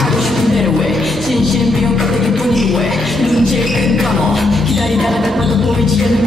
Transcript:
가고 싶은 대로 왜 진심 비용 껍데기 뿐이 왜 눈질 끈 감어. 기다리다가 날 봐도 보이지 않는